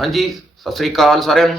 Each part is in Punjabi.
ਹਾਂਜੀ, ਸਤਿ ਸ੍ਰੀ ਅਕਾਲ ਸਾਰਿਆਂ ਨੂੰ।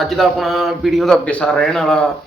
ਅੱਜ ਦਾ ਆਪਣਾ ਵੀਡੀਓ ਦਾ ਵਿਸ਼ਾ ਰਹਿਣ ਵਾਲਾ,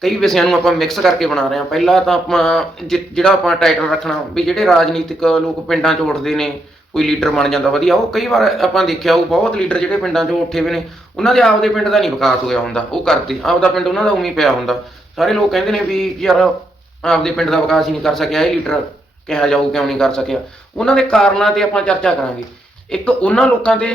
ਕਈ ਵਿਸ਼ਿਆਂ ਨੂੰ ਆਪਾਂ ਮਿਕਸ ਕਰਕੇ ਬਣਾ ਰਹੇ ਹਾਂ। ਪਹਿਲਾਂ ਤਾਂ ਆਪਾਂ ਜਿ- ਜਿਹੜਾ ਆਪਾਂ ਟਾਈਟਲ ਰੱਖਣਾ, ਵੀ ਜਿਹੜੇ ਰਾਜਨੀਤਿਕ ਲੋਕ ਪਿੰਡਾਂ 'ਚ ਉੱਠਦੇ ਨੇ, ਕੋਈ ਲੀਡਰ ਬਣ ਜਾਂਦਾ, ਵਧੀਆ। ਉਹ ਕਈ ਵਾਰ ਆਪਾਂ ਦੇਖਿਆ, ਉਹ ਬਹੁਤ ਲੀਡਰ ਜਿਹੜੇ ਪਿੰਡਾਂ 'ਚੋਂ ਉੱਠੇ ਹੋਏ ਨੇ, ਉਹਨਾਂ ਦੇ ਆਪਦੇ ਪਿੰਡ ਦਾ ਨਹੀਂ ਵਿਕਾਸ ਹੋਇਆ ਹੁੰਦਾ। ਉਹ ਕਰਦੇ, ਆਪਦਾ ਪਿੰਡ ਉਹਨਾਂ ਦਾ ਉਵੇਂ ਪਿਆ ਹੁੰਦਾ। ਸਾਰੇ ਲੋਕ ਕਹਿੰਦੇ ਨੇ ਵੀ ਯਾਰ, ਆਪਦੇ ਪਿੰਡ ਦਾ ਵਿਕਾਸ ਹੀ ਨਹੀਂ ਕਰ ਸਕਿਆ, ਇਹ ਲੀਡਰ ਕਿਹਾ ਜਾਊ, ਕਿਉਂ ਨਹੀਂ ਕਰ ਸਕਿਆ? ਉਹਨਾਂ ਦੇ ਕਾਰਨਾਂ ਤੇ ਆਪਾਂ ਚਰਚਾ ਕਰਾਂਗੇ। ਇੱਕ ਉਹਨਾਂ ਲੋਕਾਂ ਤੇ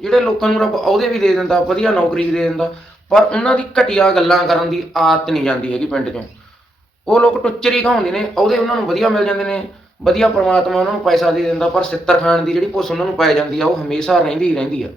ਜਿਹੜੇ ਲੋਕਾਂ ਨੂੰ ਰੱਬ ਅਹੁਦੇ ਵੀ ਦੇ ਦਿੰਦਾ, ਵਧੀਆ ਨੌਕਰੀ ਵੀ ਦੇ ਦਿੰਦਾ, ਪਰ ਉਹਨਾਂ ਦੀ ਘਟੀਆ ਗੱਲਾਂ ਕਰਨ ਦੀ ਆਦਤ ਨਹੀਂ ਜਾਂਦੀ ਹੈਗੀ ਪਿੰਡ 'ਚੋਂ। ਉਹ ਲੋਕ ਟੁੱਚਰੀ ਖਾਉਂਦੇ ਨੇ ਉਹਦੇ ਉਹਨਾਂ ਨੂੰ ਵਧੀਆ ਮਿਲ ਜਾਂਦੇ ਨੇ, ਵਧੀਆ ਪ੍ਰਮਾਤਮਾ ਉਹਨਾਂ ਨੂੰ ਪੈਸਾ ਦੇ ਦਿੰਦਾ, ਪਰ ਸਿੱਤਰ ਖਾਣ ਦੀ ਜਿਹੜੀ ਪੁੱਛ ਉਹਨਾਂ ਨੂੰ ਪੈ ਜਾਂਦੀ ਆ, ਉਹ ਹਮੇਸ਼ਾ ਰਹਿੰਦੀ ਹੀ ਰਹਿੰਦੀ ਆ।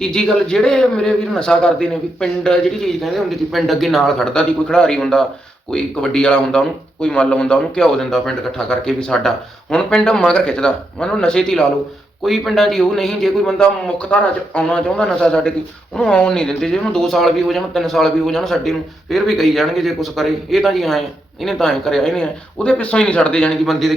ਤੀਜੀ ਗੱਲ, ਜਿਹੜੇ ਮੇਰੇ ਵੀਰ ਨਸ਼ਾ ਕਰਦੇ ਨੇ, ਵੀ ਪਿੰਡ ਜਿਹੜੀ ਚੀਜ਼ ਕਹਿੰਦੇ ਹੁੰਦੇ ਕਿ ਪਿੰਡ ਅੱਗੇ ਨਾਲ ਖੜਦਾ ਦੀ ਕੋਈ ਖਿਡਾਰੀ ਹੁੰਦਾ ਕੋਈ ਕਬੱਡੀ ਵਾਲਾ ਹੁੰਦਾ ਉਹਨੂੰ, ਕੋਈ ਮੱਲ ਹੁੰਦਾ ਉਹਨੂੰ ਘਿਓ ਦਿੰਦਾ ਪਿੰਡ ਇਕੱਠਾ ਕਰਕੇ ਵੀ ਸਾਡਾ। ਹੁਣ ਪਿੰਡ ਮਗਰ ਖਿੱਚਦਾ, ਮੰਨ ਲਓ ਨਸ਼ੇ ਤੇ ਲਾ ਲਓ। ਕੋਈ ਪਿੰਡਾਂ 'ਚ ਉਹ ਨਹੀਂ, ਜੇ ਕੋਈ ਬੰਦਾ ਮੁੱਖ ਧਾਰਾ 'ਚ ਆਉਣਾ ਚਾਹੁੰਦਾ ਨਸ਼ਾ ਸਾਡੇ ਤੇ ਉਹਨੂੰ ਆਉਣ ਨਹੀਂ ਦਿੰਦੇ। ਜੇ ਉਹਨੂੰ 2 ਸਾਲ ਵੀ ਹੋ ਜਾਣ 3 ਸਾਲ ਵੀ ਹੋ ਜਾਣ ਸਾਡੇ ਨੂੰ, ਫਿਰ ਵੀ ਕਹੀ ਜਾਣਗੇ ਜੇ ਕੁਛ ਕਰੇ। ਇਹ ਤਾਂ ਜੀ ਆਏ ਇਹਨੇ ਤਾਂ ਐ ਕਰਿਆ, ਇਹਨੇ ਐਂ। ਉਹਦੇ ਪਿੱਛੋਂ ਹੀ ਨਹੀਂ ਛੱਡਦੇ ਜਾਣੀ ਕਿ ਬੰਦੇ ਦੇ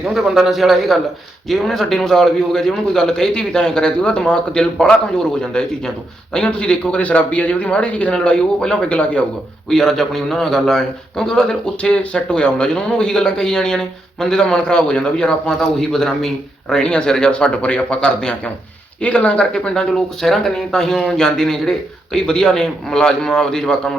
ਕਿਉਂਕਿ ਬੰਦਾ ਨਸ਼ੇ ਵਾਲਾ ਇਹ ਗੱਲ ਆ। ਜੇ ਉਹਨੇ ਸਾਡੇ ਨੂੰ ਸਾਲ ਵੀ ਹੋ ਗਿਆ, ਜੇ ਉਹਨੂੰ ਕੋਈ ਗੱਲ ਕਹੀ ਤੀ ਵੀ ਤਾਂ ਐ ਕਰਿਆ ਤੇ, ਉਹਦਾ ਦਿਮਾਗ, ਦਿਲ ਬੜਾ ਕਮਜ਼ੋਰ ਹੋ ਜਾਂਦਾ ਇਹ ਚੀਜ਼ਾਂ ਤੋਂ ਤਾਈਓ ਤੁਸੀਂ ਦੇਖੋ ਕਦੇ ਸ਼ਰਾਬੀ ਆ ਜੇ ਉਹਦੀ ਮਾੜੀ ਜੀ ਕਿਸੇ ਨਾਲ ਲੜਾਈ ਉਹ ਪਹਿਲਾਂ ਪਿੱਗ ਲਾ ਕੇ ਆਊਗਾ ਵੀ ਯਾਰ ਅੱਜ ਆਪਣੀ ਉਹਨਾਂ ਨਾਲ ਗੱਲ ਆਏ ਕਿਉਂਕਿ ਉਹਦਾ ਦਿਲ ਉੱਥੇ ਸੈੱਟ ਹੋਇਆ ਹੁੰਦਾ, ਜਦੋਂ ਉਹਨੂੰ ਉਹੀ ਗੱਲਾਂ ਕਹੀ ਜਾਣੀਆਂ ਨੇ, ਬੰਦੇ ਦਾ ਮਨ ਖਰਾਬ ਹੋ ਜਾਂਦਾ ਵੀ ਯਾਰ ਆਪਾਂ ਤਾਂ ਉਹੀ ਬਦਨਾਮੀ ਰਹਿਣੀਆਂ ਸਿਰ ਜਦ ਛੱਡ ਪਰੇ ਆਪਾਂ ਕਰਦੇ ਆ ਕਿਉਂ ਇਹ ਗੱਲਾਂ ਕਰਕੇ ਪਿੰਡਾਂ 'ਚ ਲੋਕ ਸ਼ਹਿਰਾਂ ਕੰਨੀ ਤਾਂ ਹੀ ਉਹ ਜਾਂਦੇ ਨੇ ਜਿਹੜੇ ਕਈ ਵਧੀਆ ਨੇ, ਮੁਲਾਜ਼ਮ, ਆਪਦੇ ਜਵਾਕਾਂ ਨੂੰ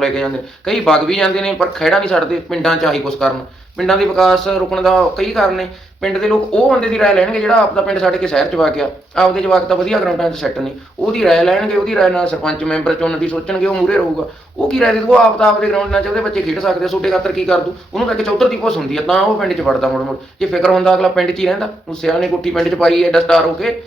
ਲੈ ਕੇ ਜਾਂਦੇ ਨੇ। ਕਈ ਵਗ ਵੀ ਜਾਂਦੇ ਨੇ, ਪਰ ਖਹਿੜਾ ਨਹੀਂ ਛੱਡਦੇ, ਪਿੰਡਾਂ 'ਚ ਆਹੀ ਕੁਛ ਕਰਨ। ਪਿੰਡਾਂ ਦੇ ਵਿਕਾਸ ਰੁਕਣ ਦਾ ਕਈ ਕਾਰਨ ਨੇ। ਪਿੰਡ ਦੇ ਲੋਕ ਉਹ ਬੰਦੇ ਦੀ ਰਾਏ ਲੈਣਗੇ ਜਿਹੜਾ ਆਪਦਾ ਪਿੰਡ ਛੱਡ ਕੇ ਸ਼ਹਿਰ 'ਚ ਵਗ ਗਿਆ। ਆਪਦੇ ਜਵਾਕ ਤਾਂ ਵਧੀਆ ਗਰਾਊਂਡਾਂ 'ਚ ਸੈੱਟ ਨੇ। ਉਹਦੀ ਰਾਏ ਲੈਣਗੇ, ਉਹਦੀ ਰਾਏ ਨਾਲ ਸਰਪੰਚ, ਮੈਂਬਰ ਚੁਣਨ ਦੀ ਸੋਚਣਗੇ, ਉਹ ਮੂਰੇ ਰਹੂਗਾ। ਉਹ ਕੀ ਰਾਏ ਦੇ ਦੂ? ਉਹ ਆਪਦਾ ਆਪਦੇ ਗਰਾਊਂਡਾਂ 'ਚ ਉਹਦੇ ਬੱਚੇ ਖੇਡ ਸਕਦੇ ਆ। ਛੋਟੇ ਖਾਤਰ ਕੀ ਕਰ ਦੂ? ਉਹਨੂੰ ਤਾਂ ਕਿ ਚੌਧਰ ਦੀ ਪੁੱਛ ਹੁੰਦੀ ਆ, ਤਾਂ ਉਹ ਪਿੰਡ 'ਚ ਵੜਦਾ ਮੁੜ ਮੁੜ। ਜੇ ਫਿਕਰ ਹੁੰਦਾ ਅਗਲਾ ਪਿੰਡ 'ਚ ਹੀ ਰਹਿੰਦਾ। ਉਹ ਸਿਆਣੇ ਨੇ ਗੁੱਟੀ ਪਿੰਡ 'ਚ ਪਾਈ ਐਡਾ ਸਟਾਰ ਹੋ ਕੇ,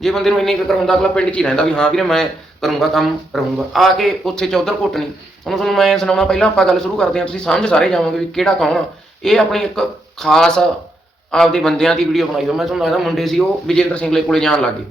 ਜੇ ਬੰਦੇ ਨੂੰ ਇੰਨੀ ਫਿਕਰ ਹੁੰਦਾ ਅਗਲਾ ਪਿੰਡ 'ਚ ਹੀ ਰਹਿੰਦਾ ਵੀ ਹਾਂ ਵੀਰੇ ਮੈਂ ਕਰੂੰਗਾ ਕੰਮ, ਰਹੂੰਗਾ। ਆ ਕੇ ਉੱਥੇ ਚੌਧਰ ਘੁੱਟਣੀ ਉਹਨੂੰ ਤੁਹਾਨੂੰ ਮੈਂ ਸੁਣਾਉਣਾ, ਪਹਿਲਾਂ ਆਪਾਂ ਗੱਲ ਸ਼ੁਰੂ ਕਰਦੇ ਹਾਂ, ਤੁਸੀਂ ਸਮਝ ਸਾਰੇ ਜਾਵੋਗੇ ਵੀ ਕਿਹੜਾ ਕੌਣ ਆ। ਇਹ ਆਪਣੀ ਇੱਕ ਖਾਸ ਆਪਦੇ ਬੰਦਿਆਂ ਦੀ ਵੀਡੀਓ ਬਣਾਈ ਹੋਈ ਮੈਂ ਤੁਹਾਨੂੰ ਦੱਸਦਾ, ਮੁੰਡੇ ਸੀ ਉਹ ਵਿਜੇਂਦਰ ਸਿੰਘਲੇ ਕੋਲੇ ਜਾਣ ਲੱਗੇ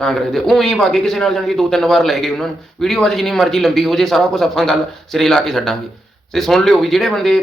ਕਾਂਗਰਸ ਦੇ। ਉਹ ਹੀ ਵਾਗੇ ਕਿਸੇ ਨਾਲ ਜਾਣ ਕੇ ਦੋ ਤਿੰਨ ਵਾਰ ਲੈ ਗਏ ਉਹਨਾਂ ਨੂੰ। ਵੀਡੀਓ ਅੱਜ ਜਿੰਨੀ ਮਰਜ਼ੀ ਲੰਬੀ ਹੋ ਜੇ, ਸਾਰਾ ਕੁਝ ਆਪਾਂ ਗੱਲ ਸਿਰੇ ਲਾ ਕੇ ਛੱਡਾਂਗੇ। ਤੇ ਸੁਣ ਲਿਓ ਵੀ ਜਿਹੜੇ ਬੰਦੇ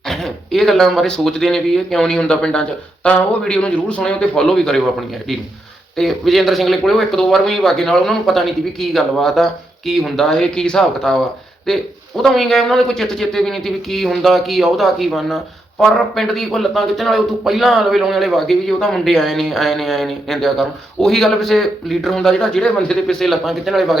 ਇਹ ਗੱਲਾਂ ਬਾਰੇ ਸੋਚਦੇ ਨੇ ਵੀ ਇਹ ਕਿਉਂ ਨਹੀਂ ਹੁੰਦਾ ਪਿੰਡਾਂ 'ਚ, ਤਾਂ ਉਹ ਵੀਡੀਓ ਨੂੰ ਜਰੂਰ ਸੁਣਿਓ ਤੇ ਫੋਲੋ ਵੀ ਕਰਿਓ ਆਪਣੀ ਆਈਡੀ ਨੂੰ। ਤੇ ਵਿਜੇਂਦਰ ਸਿੰਘਲੇ ਕੋਲੇ ਉਹ ਇੱਕ ਦੋ ਵਾਰ ਵੀ ਵਾਗੇ ਨਾਲ ਉਹਨਾਂ ਨੂੰ ਪਤਾ ਨਹੀਂ ਸੀ ਵੀ ਕੀ ਗੱਲਬਾਤ ਆ, ਕੀ ਹੁੰਦਾ ਇਹ, ਕੀ ਹਿਸਾਬ ਕਿਤਾਬ ਆ। ਤੇ ਉਹ ਤਾਂ ਉਹੀ ਗਏ, ਉਹਨਾਂ ਦੇ ਕੋਈ ਚਿੱਤ ਚੇਤੇ ਵੀ ਨਹੀਂ ਸੀ ਵੀ ਕੀ ਹੁੰਦਾ, ਕੀ ਆ, ਉਹਦਾ ਕੀ ਬਣਨਾ। ਪਰ ਪਿੰਡ ਦੀ ਕੋਈ ਲੱਤਾਂ ਖਿੱਚਣ ਵਾਲੇ ਉਹ ਪਹਿਲਾਂ ਲਵੇ ਲਾਉਣ ਵਾਲੇ ਵਾਗੇ ਵੀ ਜੀ ਉਹ ਤਾਂ ਮੁੰਡੇ ਆਏ ਨੇ ਆਏ ਨੇ ਆਏ ਨੇ ਇੰਦਿਆ ਕਰਨ। ਉਹੀ ਗੱਲ ਪਿੱਛੇ ਲੀਡਰ ਹੁੰਦਾ ਜਿਹੜਾ, ਜਿਹੜੇ ਬੰਦੇ ਦੇ ਪਿੱਛੇ ਲੱਤਾਂ ਖਿੱਚਣ ਵਾਲੇ ਵਗ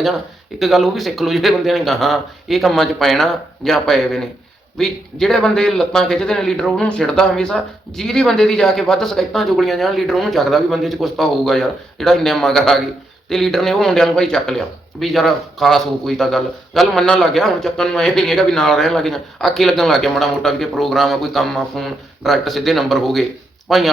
ਜਾਣ, ਇੱਕ ਗੱਲ ਉਹ ਵੀ ਸਿੱਖ ਲਓ, ਜਿਹੜੇ ਬੰਦਿਆਂ ਨੇ ਕਹਾ, ਇਹ ਕੰਮਾਂ 'ਚ ਪੈਣਾ ਜਾਂ ਪਏ ਹੋਏ ਨੇ। ਵੀ ਜਿਹੜੇ ਬੰਦੇ ਲੱਤਾਂ ਖਿੱਚਦੇ ਨੇ ਲੀਡਰ ਉਹਨੂੰ ਛਿੜਦਾ ਹਮੇਸ਼ਾ, ਜਿਹਦੀ ਬੰਦੇ ਦੀ ਜਾ ਕੇ ਵੱਧ ਸ਼ਿਕਾਇਤਾਂ ਚੁਗਲੀਆਂ ਜਾਣ ਲੀਡਰ ਉਹਨੂੰ ਚੱਕਦਾ ਵੀ ਬੰਦੇ 'ਚ ਕੁਛ ਤਾਂ ਹੋਊਗਾ ਯਾਰ, ਜਿਹੜਾ ਇੰਨੇ ਮਗਰ ਆ ਗਏ। ਤੇ ਲੀਡਰ ਨੇ ਉਹ ਮੁੰਡਿਆਂ ਨੂੰ ਭਾਈ ਚੱਕ ਲਿਆ ਵੀ ਯਾਰ ਖਾਸ ਹੋ ਕੋਈ ਤਾਂ ਗੱਲ। ਗੱਲ ਮੰਨਣ ਲੱਗ ਗਿਆ, ਹੁਣ ਚੱਕਣ ਨੂੰ ਐ ਨਹੀਂ ਹੈਗਾ ਵੀ ਨਾਲ ਰਹਿਣ ਲੱਗ ਜਾ ਆਖੀ ਲੱਗਣ ਲੱਗ ਗਿਆ ਮਾੜਾ ਮੋਟਾ ਵੀ ਕਿ ਪ੍ਰੋਗਰਾਮ ਆ, ਕੋਈ ਕੰਮ ਆ ਫੋਨ ਡਾਇਰੈਕਟ ਸਿੱਧੇ ਨੰਬਰ ਹੋ ਗਏ। ਭਾਈਆਂ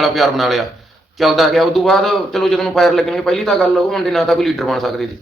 ਵਾਲਾ ਪਿਆਰ ਬਣਾ ਲਿਆ। ਚੱਲਦਾ ਗਿਆ, ਉਦੋਂ ਬਾਅਦ ਚਲੋ ਜਦੋਂ ਨੂੰ ਲੱਗਣਗੇ, ਪਹਿਲੀ ਤਾਂ ਗੱਲ ਉਹ ਮੁੰਡੇ ਨਾ ਤਾਂ ਕੋਈ ਲੀਡਰ ਬਣ ਸਕਦੇ ਸੀ।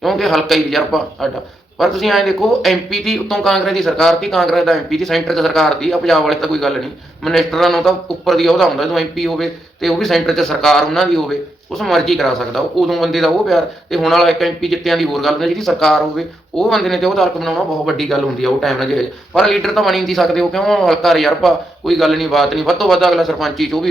ਕਿਉਂਕਿ ਹਲਕਾ ਹੀ ਤਜਰਬਾ ਸਾਡਾ। ਪਰ ਤੁਸੀਂ ਐਂ ਦੇਖੋ ਐਮਪੀ ਦੀ ਉਤੋਂ ਕਾਂਗਰਸ ਦੀ ਸਰਕਾਰ ਦੀ ਕਾਂਗਰਸ ਦਾ ਐਮਪੀ ਦੀ ਸੈਂਟਰ 'ਚ ਸਰਕਾਰ ਦੀ ਆ ਪੰਜਾਬ ਵਾਲੇ ਤਾਂ ਕੋਈ ਗੱਲ ਨਹੀਂ। ਮਿਨਿਸਟਰਾਂ ਨੂੰ ਤਾਂ ਉੱਪਰ ਦੀ ਅਹੁਦਾ ਹੁੰਦਾ ਜਦੋਂ ਐਮਪੀ ਹੋਵੇ ਤੇ ਉਹ ਵੀ ਸੈਂਟਰ 'ਚ ਸਰਕਾਰ ਉਹਨਾਂ ਦੀ ਹੋਵੇ। ਉਸ ਮਰਜ਼ੀ ਕਰਾ ਸਕਦਾ, ਉਹ ਉਦੋਂ ਬੰਦੇ ਦਾ ਉਹ ਪਿਆਰ, ਤੇ ਹੁਣ ਵਾਲਾ ਇੱਕ ਐਮਪੀ ਜਿੱਤਿਆਂ ਦੀ ਹੋਰ ਗੱਲ ਹੁੰਦੀ ਜਿਹੜੀ ਸਰਕਾਰ ਹੋਵੇ, ਉਹ ਬੰਦੇ ਨੇ ਤੇ ਉਹ ਧਾਰਕ ਬਣਾਉਣਾ ਬਹੁਤ ਵੱਡੀ ਗੱਲ ਹੁੰਦੀ ਆ ਉਹ ਟਾਈਮ ਨਾਲ ਜੇ ਪਰ ਲੀਡਰ ਤਾਂ ਬਣੀ ਨਹੀਂ ਸਕਦੇ, ਉਹ ਕਿਉਂ ਹਲਕਾ ਰਿਜਰਪਾ ਕੋਈ ਗੱਲ ਨਹੀਂ, ਬਾਤ ਨਹੀਂ। ਵੱਧ ਤੋਂ ਵੱਧ ਅਗਲਾ ਸਰਪੰਚੀ ਚ ਉਹ ਵੀ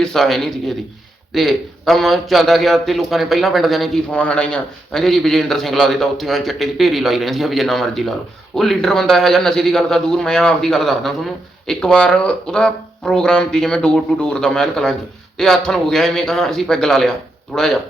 ਹਿੱਸਾ ਹੈ ਨਹੀਂ ਸੀ ਇਹਦੀ। ਤੇ ਕੰਮ ਚੱਲਦਾ ਗਿਆ ਤੇ ਲੋਕਾਂ ਨੇ ਪਹਿਲਾਂ ਪਿੰਡ ਦਿਆਂ ਨੇ ਕੀ ਫੋਨ ਹਣਾਈਆਂ ਕਹਿੰਦੇ ਜੀ ਵਿਜੇਂਦਰ ਸਿੰਘ ਲਾ ਦੇ ਤਾਂ ਉੱਥੇ ਐਂ ਚੱਟੇ ਦੀ ਢੇਰੀ ਲਾਈ ਰਹਿੰਦੀ ਆ ਵੀ ਜਿੰਨਾ ਮਰਜ਼ੀ ਲਾ ਲਓ। ਉਹ ਲੀਡਰ ਬੰਦਾ ਹੈ ਜਾਂ ਨਸ਼ੇ ਦੀ ਗੱਲ ਤਾਂ ਦੂਰ, ਮੈਂ ਆਪਦੀ ਗੱਲ ਦੱਸਦਾ ਤੁਹਾਨੂੰ। ਇੱਕ ਵਾਰ ਉਹਦਾ ਪ੍ਰੋਗਰਾਮ ਸੀ ਜਿਵੇਂ ਡੋਰ ਟੂ ਡੋਰ ਦਾ ਮਹਿਲ ਕਲਾਂ 'ਚ, ਤੇ ਆਥਣ ਹੋ ਗਿਆ ਐਵੇਂ ਕਹਾਂ ਅਸੀਂ ਪੈਗ ਲਾ ਲਿਆ। ਥੋੜਾ ਜਿਹਾ।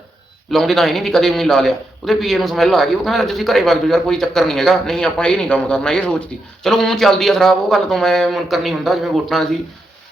ਲਾਉਂਦੇ ਤਾਂ ਹੀ ਨਹੀਂ ਦੀ ਕਦੇ ਵੀ ਲਾ ਲਿਆ। ਉਹਦੇ ਪੀਏ ਨੂੰ ਸਮੈਲ ਆ ਗਈ, ਉਹ ਕਹਿੰਦਾ ਤੁਸੀਂ ਘਰੇ ਵਗ ਜਾਓ ਯਾਰ, ਕੋਈ ਚੱਕਰ ਨਹੀਂ ਹੈਗਾ। ਨਹੀਂ, ਆਪਾਂ ਇਹ ਨਹੀਂ ਕੰਮ ਕਰਨਾ, ਇਹ ਸੋਚਦੀ। ਚਲੋ ਉਹ ਚੱਲਦੀ ਆ ਸ਼ਰਾਬ ਉਹ ਗੱਲ ਤੋਂ ਮੈਂ ਮੁਨਕਰ ਨਹੀਂ ਹੁੰਦਾ, ਜਿਵੇਂ ਵੋਟਾਂ ਸੀ।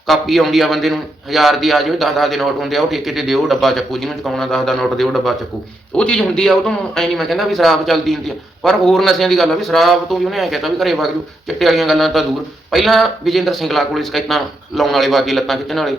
ਕਾਪੀ ਆਉਂਦੀ ਆ ਬੰਦੇ ਨੂੰ 1000 ਦੀ ਆ ਜਾਵੇ 10-10 ਦੇ ਨੋਟ ਹੁੰਦੇ ਆ, ਉਹ ਠੇਕੇ ਤੇ ਦਿਓ, ਡੱਬਾ ਚੱਕੂ, ਜਿਹਨੂੰ ਚੁਕਾਉਣਾ 10 ਦਾ ਨੋਟ ਦਿਓ, ਡੱਬਾ ਚੱਕੂ। ਉਹ ਚੀਜ਼ ਹੁੰਦੀ ਆ, ਉਹ ਤੋਂ ਐ ਨਹੀਂ ਮੈਂ ਕਹਿੰਦਾ ਵੀ ਸ਼ਰਾਬ ਚੱਲਦੀ ਹੁੰਦੀ ਆ। ਪਰ ਹੋਰ ਨਸ਼ਿਆਂ ਦੀ ਗੱਲ ਆ ਵੀ ਸ਼ਰਾਬ ਤੋਂ ਵੀ ਉਹਨੇ ਐ ਕਹਿਤਾ ਵੀ ਘਰੇ ਵਗ ਜਾਓ। ਚਿੱਟੇ ਵਾਲੀਆਂ ਗੱਲਾਂ ਤਾਂ ਦੂਰ। ਪਹਿਲਾਂ ਵਿਜੇਂਦਰ ਸਿੰਗਲਾ ਕੋਲੇ ਸ਼ਿਕਾਇਤਾਂ ਲਾਉਣ ਵਾਲੇ, ਵਾਗੇ ਲੱਤਾਂ ਖਿੱਚਣ ਵਾਲੇ।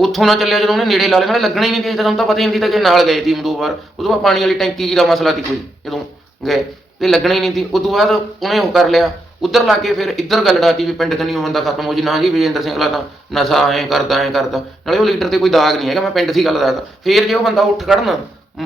ਉੱਥੋਂ ਨਾ ਚੱਲਿਆ ਜਦੋਂ ਉਹਨੇ ਨੇੜੇ ਲਾ ਲਿਆ ਨਾਲੇ ਲੱਗਣਾ ਹੀ ਨਹੀਂ ਸੀ ਜਦੋਂ ਤਾਂ ਪਤਾ ਹੀ ਨਹੀਂ ਸੀ ਕਿ ਨਾਲ ਗਏ ਸੀ ਦੋ ਵਾਰ। ਉਦੋਂ ਬਾਅਦ ਪਾਣੀ ਵਾਲੀ ਟੈਂਕੀ ਜੀ ਦਾ ਮਸਲਾ ਸੀ ਕੋਈ, ਜਦੋਂ ਗਏ। ਤੇ ਲੱਗਣਾ ਹੀ ਨਹੀਂ ਸੀ। ਉਦੋਂ ਬਾਅਦ ਉਹਨੇ ਉਹ ਕਰ ਲਿਆ। ਉਧਰ ਲਾ ਕੇ ਫਿਰ ਇੱਧਰ ਗੱਲ ਡਾਤੀ ਵੀ ਪਿੰਡ ਕਨੀ ਉਹ ਬੰਦਾ ਖਤਮ ਹੋ ਜੀ। ਨਾ ਜੀ ਵਿਜੇਂਦਰ ਸਿੰਘਲਾ ਤਾਂ ਨਸ਼ਾ ਐਂ ਕਰਦਾ ਐਂ ਕਰਦਾ। ਨਾਲੇ ਉਹ ਲੀਡਰ ਤੇ ਕੋਈ ਦਾਗ ਨਹੀਂ ਹੈਗਾ, ਮੈਂ ਪਿੰਡ ਦੀ ਗੱਲ ਦੱਸਦਾ। ਫਿਰ ਜੇ ਉਹ ਬੰਦਾ ਉੱਠ ਖੜਨ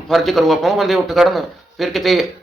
ਫਰਜ਼ ਕਰੋ ਆਪਾਂ ਉਹ ਬੰਦੇ ਉੱਠ ਖੜਨ। ਫਿਰ ਕਿਤੇ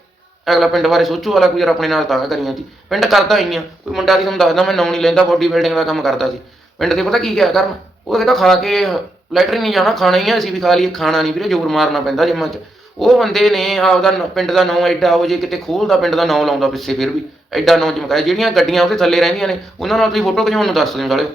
ਅਗਲਾ ਪਿੰਡ ਬਾਰੇ ਸੋਚੂ ਵਾਲਾ ਕੋਈ ਯਾਰ ਆਪਣੇ ਨਾਲ ਤਾਂ ਕਰੀਆਂ ਸੀ। ਪਿੰਡ ਕਰਦਾ ਹੀ ਆ। ਕੋਈ ਮੁੰਡਾ ਦੀ ਤੁਹਾਨੂੰ ਦੱਸਦਾ, ਮੈਂ ਨਾਂ ਨਹੀਂ ਲੈਂਦਾ ਬੋਡੀ ਬਿਲਡਿੰਗ ਦਾ ਕੰਮ ਕਰਦਾ ਸੀ। ਪਿੰਡ ਤੇ ਪਤਾ ਕੀ ਕਿਹਾ ਕਰਨ? ਉਹ ਕਹਿੰਦਾ ਖਾ ਕੇ ਲੈਟਰ ਨਹੀਂ ਜਾਣਾ, ਖਾਣਾ ਹੀ ਆ, ਅਸੀਂ ਵੀ ਖਾ ਲਈਏ, ਖਾਣਾ ਨਹੀਂ ਵੀਰੇ, ਜ਼ੋਰ ਮਾਰਨਾ ਪੈਂਦਾ ਜਿੰਮਾਂ 'ਚ। ਉਹ ਬੰਦੇ ਨੇ ਆਪਦਾ ਪਿੰਡ ਦਾ ਨਾਂ ਐਡਾ ਉਹ ਜੇ ਕਿਤੇ ਖੋਲਦਾ, ਪਿੰਡ ਦਾ ਨਾਂ ਲਾਉਂਦਾ ਪਿੱਛੇ ਫਿਰ ਵੀ, ਐਡਾ ਨਾਂ ਚਮਕਾਇਆ। ਜਿਹੜੀਆਂ ਗੱਡੀਆਂ ਉਹਦੇ ਥੱਲੇ ਰਹਿੰਦੀਆਂ ਨੇ, ਉਹਨਾਂ ਨਾਲ ਤੁਸੀਂ ਫੋਟੋ ਖਿਚਾਉਣ ਨੂੰ ਦੱਸ ਦਿਓ ਸਾਲਿਓ।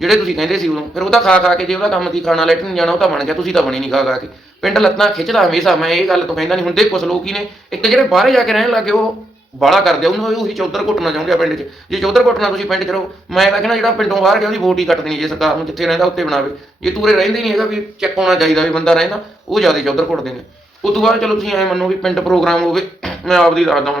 ਜਿਹੜੇ ਤੁਸੀਂ ਕਹਿੰਦੇ ਸੀ ਉਦੋਂ, ਫਿਰ ਉਹਦਾ ਖਾ ਖਾ ਕੇ ਜੇ ਉਹਦਾ ਕੰਮ ਦੀ ਖਾਣਾ ਲੈਟਣ ਜਾਣਾ, ਉਹ ਤਾਂ ਬਣ ਗਿਆ, ਤੁਸੀਂ ਤਾਂ ਬਣੇ ਨਹੀਂ ਖਾ ਖਾ ਕੇ। ਪਿੰਡ ਲੱਤਾਂ ਖਿੱਚਦਾ ਹਮੇਸ਼ਾ, ਮੈਂ ਇਹ ਗੱਲ ਤੋਂ ਕਹਿੰਦਾ ਨਹੀਂ ਹੁੰਦੇ ਕੁਛ ਲੋਕ ਹੀ ਨੇ। ਇੱਕ ਜਿਹੜੇ ਬਾਹਰੇ ਜਾ ਕੇ ਰਹਿਣ ਲੱਗੇ ਉਹ ਬਾਲਾ ਕਰਦੇ ਆ, ਉਹਨੂੰ ਉਹੀ ਚੌਧਰ ਘੁੱਟਣਾ ਚਾਹੁੰਦੇ ਆ ਪਿੰਡ 'ਚ। ਜੇ ਚੌਧਰ ਘੁੱਟਣਾ ਤੁਸੀਂ ਪਿੰਡ 'ਚ ਰਹੋ ਮੈਂ ਤਾਂ ਕਹਿੰਦਾ ਜਿਹੜਾ ਪਿੰਡੋਂ ਬਾਹਰ ਗਿਆ ਉਹਦੀ ਵੋਟ ਹੀ ਕੱਟ ਦੇਣੀ ਜੇ ਸਰਕਾਰ ਨੂੰ ਜਿੱਥੇ ਰਹਿੰਦਾ ਉੱਤੇ ਬਣਾਵੇ। ਜੇ ਤੂਰੇ ਰਹਿੰਦੇ ਨਹੀਂ ਹੈਗਾ ਵੀ ਚੈੱਕ ਹੋਣਾ ਚਾਹੀਦਾ ਵੀ ਬੰਦਾ ਰਹਿੰਦਾ ਉਹ ਜ਼ਿਆਦਾ ਚੌਧਰ ਘੁੱਟਦੇ ਨੇ। ਉਸ ਤੋਂ ਬਾਅਦ ਚਲੋ ਤੁਸੀਂ ਐ ਮੰਨੋ ਵੀ ਪਿੰਡ ਪ੍ਰੋਗਰਾਮ ਹੋਵੇ ਮੈਂ ਆਪਦੀ ਦੱਸਦਾ ਹਾਂ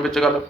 ਵਿੱਚ ਗੱਲ।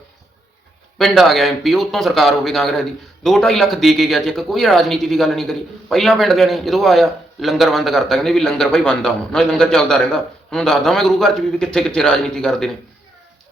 ਪਿੰਡ ਆ ਗਿਆ ਐਮਪੀ ਉਤੋਂ ਸਰਕਾਰ ਹੋਵੇ ਕਾਂਗਰਸ ਦੀ। 2.5 ਲੱਖ ਦੇ ਕੇ ਗਿਆ ਚੈੱਕ ਕੋਈ ਰਾਜਨੀਤੀ ਦੀ ਗੱਲ ਨਹੀਂ ਕਰੀ। ਪਹਿਲਾਂ ਪਿੰਡ ਦੇ ਨੇ ਜਦੋਂ ਆਇਆ ਲੰਗਰ ਬੰਦ ਕਰਤਾ ਕਹਿੰਦੇ ਵੀ ਲੰਗਰ ਭਾਈ ਬੰਦ ਆ ਹੁਣ ਨਾਲੇ ਲੰਗਰ ਚੱਲਦਾ ਰਹਿੰਦਾ। ਹੁਣ ਦੱਸਦਾ ਮੈਂ ਗੁਰੂ ਘਰ ਚ ਵੀ ਕਿੱਥੇ ਕਿੱਥੇ ਰਾਜਨੀਤੀ ਕਰਦੇ ਨੇ।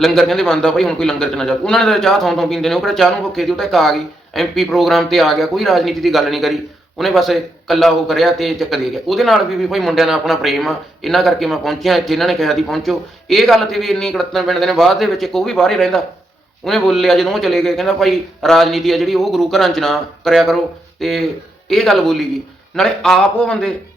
ਲੰਗਰ ਕਹਿੰਦੇ ਬੰਦ ਭਾਈ, ਹੁਣ ਕੋਈ ਲੰਗਰ ਚ ਨਾ ਜਾ। ਉਹਨਾਂ ਨੇ ਤਾਂ ਚਾਹ ਥੋਂ ਥੋਂ ਪੀਂਦੇ ਨੇ, ਉਹ ਕਿਹੜਾ ਚਾਹ ਨੂੰ ਭੁੱਖੇ ਦੀ ਉਹ ਤਾਂ ਇੱਕ ਆ ਗਈ। ਐਮਪੀ ਪ੍ਰੋਗਰਾਮ ਤੇ ਆ ਗਿਆ, ਕੋਈ ਰਾਜਨੀਤੀ ਦੀ ਗੱਲ ਨਹੀਂ ਕਰੀ। ਉਹਨੇ ਬਸ ਕੱਲਾ ਉਹ ਕਰਿਆ ਤੇ ਚੱਕ ਦੇ ਗਿਆ। ਉਹਦੇ ਨਾਲ ਵੀ ਵੀ ਭਾਈ ਮੁੰਡਿਆਂ ਨਾਲ ਆਪਣਾ ਪ੍ਰੇਮ ਆ। ਇਹਨਾਂ ਕਰਕੇ ਮੈਂ ਪਹੁੰਚਿਆ ਇੱਥੇ ਇਹਨਾਂ ਨੇ ਕਿਹਾ ਸੀ ਪਹੁੰਚੋ। ਇਹ ਗੱਲ ਤੇ ਵੀ ਇੰਨੀ ਕੜਤਨ ਪਿੰਡ ਦੇ ਨੇ, ਬਾਅਦ ਦੇ ਵਿੱਚ ਇੱਕ ਉਹ ਵੀ ਬਾਹਰ ਹੀ ਰਹਿੰਦਾ। ਉਹਨੇ ਬੋਲਿਆ, ਜਦੋਂ ਉਹ ਚਲੇ ਗਏ, ਕਹਿੰਦਾ ਭਾਈ ਰਾਜਨੀਤੀ ਆ ਜਿਹੜੀ, ਉਹ ਗੁਰੂ ਘਰਾਂ 'ਚ ਨਾ ਕਰਿਆ ਕਰੋ। ਤੇ ਇਹ ਗੱਲ ਬੋਲੀ ਗਈ। ਨਾਲੇ ਆਪ ਉਹ ਬੰਦੇ,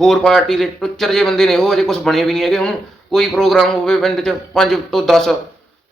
ਹੋਰ ਪਾਰਟੀ ਦੇ ਟੁੱਚਰ ਜੇ ਬੰਦੇ ਨੇ, ਉਹ ਅਜੇ ਕੁਝ ਬਣੇ ਵੀ ਨਹੀਂ ਹੈਗੇ। ਹੁਣ ਕੋਈ ਪ੍ਰੋਗਰਾਮ ਹੋਵੇ ਪਿੰਡ 'ਚ 5 ਤੋਂ 10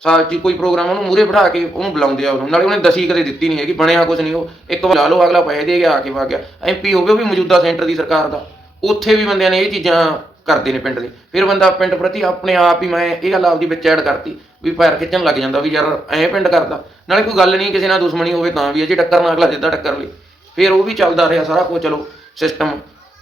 ਸਾਲ 'ਚ ਕੋਈ ਪ੍ਰੋਗਰਾਮ ਉਹਨੂੰ ਮੂਰੇ ਬਿਠਾ ਕੇ ਉਹਨੂੰ ਬੁਲਾਉਂਦੇ ਆ ਉਹਨੂੰ। ਨਾਲੇ ਉਹਨੇ ਦਸੀ ਕਦੇ ਦਿੱਤੀ ਨਹੀਂ ਹੈਗੀ, ਬਣਿਆ ਕੁਝ ਨਹੀਂ, ਉਹ ਇੱਕ ਵਾਰ ਲਾ ਲਓ, ਅਗਲਾ ਪੈਸੇ ਦੇ ਗਿਆ, ਆ ਕੇ ਵਗ ਗਿਆ। ਐਮਪੀ ਹੋਵੇ, ਉਹ ਵੀ ਮੌਜੂਦਾ ਸੈਂਟਰ ਦੀ ਸਰਕਾਰ ਦਾ। ਉੱਥੇ ਵੀ ਬੰਦਿਆਂ ਨੇ ਇਹ ਚੀਜ਼ਾਂ ਕਰਦੇ ਨੇ ਪਿੰਡ ਦੇ। ਫਿਰ ਬੰਦਾ ਪਿੰਡ ਪ੍ਰਤੀ ਆਪਣੇ ਆਪ ਹੀ, ਮੈਂ ਇਹ ਗੱਲ ਆਪਦੀ ਵਿੱਚ ਐਡ ਕਰਤੀ, ਵੀ ਪੈਰ ਖਿੱਚਣ ਲੱਗ ਜਾਂਦਾ, ਵੀ ਯਾਰ ਐਂ ਪਿੰਡ ਕਰਦਾ। ਨਾਲੇ ਕੋਈ ਗੱਲ ਨਹੀਂ, ਕਿਸੇ ਨਾਲ ਦੁਸ਼ਮਣੀ ਹੋਵੇ ਤਾਂ ਵੀ ਅਜੇ ਟੱਕਰ ਨਾਲ ਅਗਲਾ ਜਿੱਦਾਂ ਟੱਕਰ ਲਈ ਫਿਰ ਉਹ ਵੀ ਚੱਲਦਾ ਰਿਹਾ ਸਾਰਾ ਕੁਝ ਚਲੋ ਸਿਸਟਮ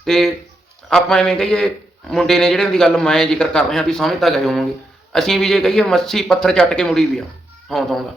ਤੇ ਆਪਾਂ ਐਵੇਂ ਕਹੀਏ, ਮੁੰਡੇ ਨੇ ਜਿਹੜੇ ਦੀ ਗੱਲ ਮੈਂ ਜ਼ਿਕਰ ਕਰ ਰਿਹਾ ਵੀ ਸਮਝ ਤਾਂ ਗਏ ਹੋਵਾਂਗੇ। ਅਸੀਂ ਵੀ ਜੇ ਕਹੀਏ ਮੱਸੀ ਪੱਥਰ ਚੱਟ ਕੇ ਮੁੜੀ ਵੀ ਆ ਹਾਂ ਤਾਂ ਦਾ।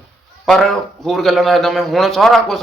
ਪਰ ਹੋਰ ਗੱਲਾਂ ਦਾ ਦੱਸਦਾ ਮੈਂ ਹੁਣ ਸਾਰਾ ਕੁਝ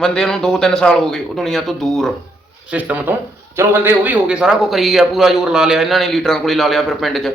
ਬੰਦੇ ਨੂੰ 2-3 ਸਾਲ ਹੋ ਗਏ, ਉਹ ਦੁਨੀਆ ਤੋਂ ਦੂਰ ਸਿਸਟਮ ਤੋਂ। ਚਲੋ ਬੰਦੇ ਉਹ ਵੀ ਹੋ ਗਏ, ਸਾਰਾ ਕੁਝ ਕਰੀ ਗਿਆ, ਪੂਰਾ ਜ਼ੋਰ ਲਾ ਲਿਆ, ਇਹਨਾਂ ਨੇ ਲੀਡਰਾਂ ਕੋਲੇ ਲਾ ਲਿਆ ਫਿਰ ਪਿੰਡ 'ਚ।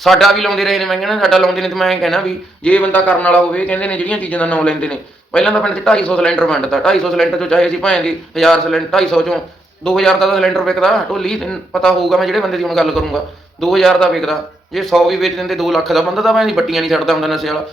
ਸਾਡਾ ਵੀ ਲਾਉਂਦੇ ਰਹੇ ਨੇ, ਮੈਂ ਕਹਿੰਦਾ ਸਾਡਾ ਲਾਉਂਦੇ ਨੇ ਤੇ ਮੈਂ ਕਹਿੰਦਾ ਵੀ ਜੇ ਬੰਦਾ ਕਰਨ ਵਾਲਾ ਹੋਵੇ ਇਹ ਕਹਿੰਦੇ ਨੇ ਜਿਹੜੀਆਂ ਚੀਜ਼ਾਂ ਦਾ ਨਾਮ ਲੈਂਦੇ ਨੇ। ਪਹਿਲਾਂ ਤਾਂ ਪਿੰਡ 'ਚ 250 ਸਿਲੰਡਰ ਵੰਡਦਾ 250 ਸਿਲੰਡਰ ਚੋਂ ਚਾਹੇ ਅਸੀਂ ਭਾਵੇਂ ਦੀ 1000 ਸਿਲੰਡਰ 250 ਚੋਂ 2000 ਦਾ ਤਾਂ ਸਿਲੰਡਰ ਵਿਕਦਾ, ਢੋਲੀ, ਤੈਨੂੰ ਪਤਾ ਹੋਊਗਾ, ਮੈਂ ਜਿਹੜੇ ਬੰਦੇ ਦੀ ਹੁਣ ਗੱਲ ਕਰੂੰਗਾ 2000 ਦਾ ਵਿਕਦਾ। ਜੇ 100 ਵੀ ਵੇਚ ਦਿੰਦੇ 2 ਲੱਖ ਦਾ ਬੰਦਾ ਤਾਂ ਭਾਵੇਂ ਦੀ ਬੱਟੀਆਂ ਨਹੀਂ ਛੱਡਦਾ ਹੁੰਦਾ ਨਸ਼ੇ ਵਾਲਾ।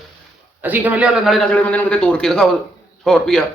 ਅਸੀਂ ਕਿਵੇਂ ਲਿਆ ਨਾਲੇ ਨਸ਼ੇ ਵਾਲੇ ਬੰਦੇ ਨੂੰ ਕਿਤੇ ਤੋੜ ਕੇ ਦਿਖਾਓ 100 ਰੁਪਿਆ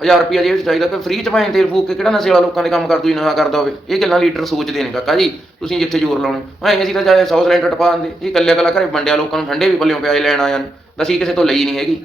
1000 ਰੁਪਿਆ ਜੇਬ 'ਚ ਚਾਹੀਦਾ ਕੋਈ ਫ੍ਰੀ 'ਚ ਭਾਵੇਂ ਤੇਲ ਫੂਕ ਕੇ ਕਿਹੜਾ ਨਸ਼ੇ ਵਾਲਾ ਲੋਕਾਂ ਦੇ ਕੰਮ ਕਰ ਦੂਈ ਨਾ ਕਰਦਾ ਹੋਵੇ। ਇਹ ਗੱਲਾਂ ਲੀਡਰ ਸੋਚਦੇ ਨੇ ਕਾਕਾ ਜੀ, ਤੁਸੀਂ ਜਿੱਥੇ ਜ਼ੋਰ ਲਾਉਣੇ। ਮੈਂ ਅਸੀਂ ਤਾਂ ਚਾਹੇ 100 ਸਿਲੰਡਰ ਟਪਾ ਦਿੰਦੇ ਇਹ ਇਕੱਲੇ ਇਕੱਲਾ ਘਰੇ ਵੰਡਿਆ, ਲੋਕਾਂ ਨੂੰ ਠੰਡੇ ਵੀ ਪੱਲਿਓਂ ਪਿਆਏ ਲੈਣ ਆਇਆ ਅਸੀਂ ਕਿਸੇ ਤੋਂ ਲਈ ਨਹੀਂ ਹੈਗੀ।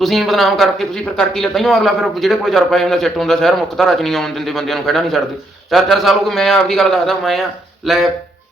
ਤੁਸੀਂ ਬਦਨਾਮ ਕਰਕੇ, ਤੁਸੀਂ ਫਿਰ ਕਰ ਕੀ ਲਿਆ ਤਈਓ ਅਗਲਾ, ਫਿਰ ਜਿਹੜੇ ਕੋਲ 4 ਰੁਪਏ ਹੁੰਦਾ, ਸੈੱਟ ਹੁੰਦਾ, ਸ਼ਹਿਰ ਮੁੱਖ ਧਾਰਾ ਚ ਨਹੀਂ ਆਉਣ ਦਿੰਦੇ, ਬੰਦਿਆਂ ਨੂੰ ਖੜਾ ਨਹੀਂ ਛੱਡਦੇ। ਚਾਰ ਚਾਰ ਸਾਲ ਹੋ ਗਏ, ਮੈਂ ਆਪਦੀ ਗੱਲ ਦੱਸਦਾ, ਮੈਂ ਆ, ਲੈ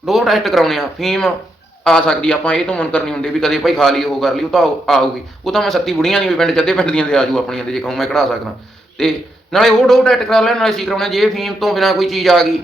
ਦੋ ਟੈਸਟ ਕਰਾਉਣੇ ਆ, ਫੀਮ ਆ ਸਕਦੀ ਆਪਾਂ ਇਹ ਤੋਂ ਮੁਨਕਰ ਨਹੀਂ ਹੁੰਦੇ ਵੀ ਕਦੇ ਭਾਈ ਖਾ ਲਈ, ਉਹ ਕਰ ਲਈ, ਉਹ ਤਾਂ ਆਊਗੀ। ਉਹ ਤਾਂ ਮੈਂ ਸੱਤੀ ਬੁੜੀਆਂ ਦੀ ਵੀ ਪਿੰਡ, ਜੱਦੇ ਪਿੰਡ ਦੀਆਂ ਤੇ ਆਜੂ ਆਪਣੀਆਂ ਦੇ, ਜੇ ਕਹੂੰ ਮੈਂ ਕਢਾ ਸਕਦਾ। ਤੇ ਨਾਲੇ ਉਹ ਦੋ ਟੈਸਟ ਕਰਾ ਲੈਣ, ਨਾਲੇ ਸੀ ਕਰਾਉਣੇ ਜੇ ਫੀਮ ਤੋਂ ਬਿਨਾ ਕੋਈ ਚੀਜ਼ ਆ ਗਈ,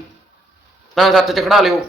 ਤਾਂ ਸੱਤ ਚ ਕਢਾ ਲਿਓ।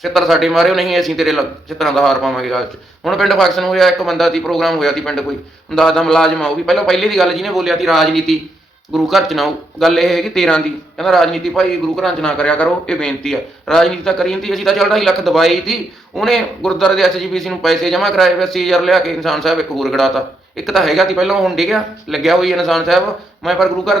ਛਿੱਤਰ ਸਾਡੇ ਮਾਰਿਓ, ਨਹੀਂ ਅਸੀਂ ਤੇਰੇ ਲੱਗ ਦਾ ਹਾਰ ਪਾਵਾਂਗੇ ਗੱਲ 'ਚ। ਹੁਣ ਪਿੰਡ ਫੰਕਸ਼ਨ ਹੋਇਆ, ਇੱਕ ਬੰਦਾ ਦੀ ਪ੍ਰੋਗਰਾਮ ਹੋਇਆ ਸੀ ਪਿੰਡ ਕੋਈ। ਹੁੰਦਾ ਦਾ ਮੁਲਾਜ਼ਮ ਆ, ਉਹ ਵੀ ਪਹਿਲਾਂ ਪਹਿਲੇ ਦੀ ਗੱਲ ਜਿਹਨੇ ਬੋਲਿਆ ਸੀ ਰਾਜਨੀਤੀ। ਗੁਰੂ ਘਰ ਚ ਨਾ ਹੋਊ। ਗੱਲ ਇਹ ਹੈ ਕਿ 13 ਦੀ। ਕਹਿੰਦਾ ਰਾਜਨੀਤੀ ਭਾਈ ਗੁਰੂ ਘਰਾਂ ਚ ਨਾ ਕਰਿਆ ਕਰੋ, ਇਹ ਬੇਨਤੀ ਹੈ ਰਾਜਨੀਤੀ ਤਾਂ ਕਰੀ ਜਾਂਦੀ, ਅਸੀਂ ਤਾਂ ਚੱਲ 2.5 ਲੱਖ ਦਵਾਈ ਸੀ ਉਹਨੇ ਗੁਰਦੁਆਰੇ ਦੇ ਐਸਜੀਪੀਸੀ ਨੂੰ ਪੈਸੇ ਜਮ੍ਹਾਂ ਕਰਾਏ ਵੇ 80000 ਲਿਆ ਕੇ ਇਨਸਾਨ ਸਾਹਿਬ ਇੱਕ ਹੋਰ ਗੜਾਤਾ। ਇੱਕ ਤਾਂ ਹੈਗਾ ਸੀ ਪਹਿਲਾਂ ਹੁਣ ਡਿੱਗਿਆ, ਲੱਗਿਆ ਹੋਈ ਹੈ ਇਨਸਾਨ ਸਾਹਿਬ। ਮੈਂ ਪਰ ਗੁਰੂ ਘਰ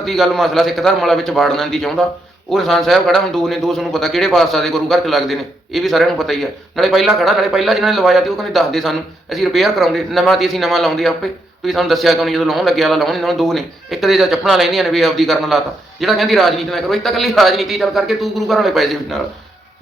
ਦੀ ਗੱਲ ਮਸਲਾ ਸਿੱਖ ਧਰਮ ਵਾਲਾ ਵਿੱਚ ਵਾੜਨ ਦੀ ਚਾਹੁੰਦਾ। ਉਹ ਇਨਸਾਨ ਸਾਹਿਬ ਖੜਾ ਹੁਣ ਦੋ ਨੇ, ਦੋ ਤੁਹਾਨੂੰ ਪਤਾ ਕਿਹੜੇ ਪਾਤਸ਼ਾਹ ਦੇ ਗੁਰੂ ਘਰ ਚ ਲੱਗਦੇ ਨੇ। ਇਹ ਵੀ ਸਾਰਿਆਂ ਨੂੰ ਪਤਾ ਹੀ ਹੈ ਨਾਲੇ ਪਹਿਲਾਂ ਖੜਾ, ਨਾਲੇ ਪਹਿਲਾਂ ਜਿਹਨਾਂ ਨੇ ਲਵਾਇਆ ਤੇ, ਉਹ ਕਹਿੰਦੇ ਦੱਸਦੇ ਸਾਨੂੰ, ਅਸੀਂ ਰਿਪੇਅਰ ਕਰਾਉਂਦੇ। ਨਵਾਂ ਤੇ ਅਸੀਂ ਨਵਾਂ ਲਾਉਂਦੇ ਆਪੇ। ਤੁਸੀਂ ਸਾਨੂੰ ਦੱਸਿਆ ਕਿਉਂ ਨਹੀਂ, ਜਦੋਂ ਲਾਉਣ ਲੱਗਿਆ ਵਾਲਾ ਲਾਉਣ, ਇਹਨਾਂ ਦੋ ਨੇ। ਇੱਕ ਦੇ ਜਾਂ ਚੱਪਣਾ ਲੈਂਦੀਆਂ ਨੇ ਵੀ ਆਪਦੀ ਕਰਨ ਲਾਤਾ। ਜਿਹੜਾ ਕਹਿੰਦੀ ਰਾਜਨੀਤੀ ਨਾ ਕਰੋ ਇਹ ਤਾਂ ਕੱਲੀ ਰਾਜਨੀਤੀ ਚੱਲ ਕਰਕੇ ਤੂੰ ਗੁਰੂ ਘਰ ਵਾਲੇ ਪੈਸੇ ਨਾਲ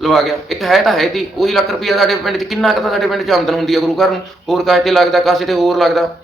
ਲਵਾ ਗਿਆ। ਇੱਕ ਹੈ ਤਾਂ ਹੈ ਦੀ, ਉਹੀ ਲੱਖ ਰੁਪਈਆ ਸਾਡੇ ਪਿੰਡ 'ਚ, ਕਿੰਨਾ ਕੁ ਸਾਡੇ ਪਿੰਡ 'ਚ ਆਮਦਨ ਹੁੰਦੀ ਹੈ ਗੁਰੂ ਘਰ ਨੂੰ। ਹੋਰ ਕਾਹੇ ਤੇ ਲੱਗਦਾ, ਕਾਸੇ ਤੇ ਹੋਰ ਲੱਗਦਾ,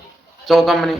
ਸੌ ਕੰਮ ਨੇ।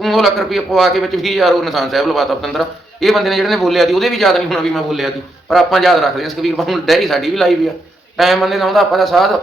ਉਹ ਲੱਖ ਰੁਪਈਆ ਪਵਾ ਕੇ ਵਿੱਚ 20000 ਉਹ ਨਿਸ਼ਾਨ ਸਾਹਿਬ ਲਵਾਤਾ ਪਤੰਦਰਾ। ਇਹ ਬੰਦੇ ਨੇ ਜਿਹੜੇ ਨੇ ਬੋਲਿਆ ਸੀ, ਉਹਦੇ ਵੀ ਯਾਦ ਨਹੀਂ ਹੋਣਾ ਵੀ ਮੈਂ ਬੋਲਿਆ ਸੀ। ਪਰ ਆਪਾਂ ਯਾਦ ਰੱਖਦੇ ਹਾਂ ਸਕਵੀਰ ਹੁਣ ਡੈਰੀ ਸਾਡੀ ਵੀ ਲਾਈ ਵੀ ਆ। ਟਾਈਮ ਬੰਦੇ ਦਾ ਆਉਂਦਾ, ਆਪਾਂ ਦਾ ਸਾਧ